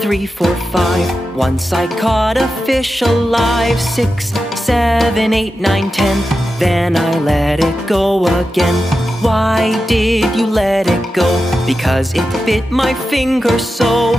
three, four, five. Once I caught a fish alive. Six, seven, eight, nine, ten. Then I let it go again. Why did you let it go? Because it bit my finger so.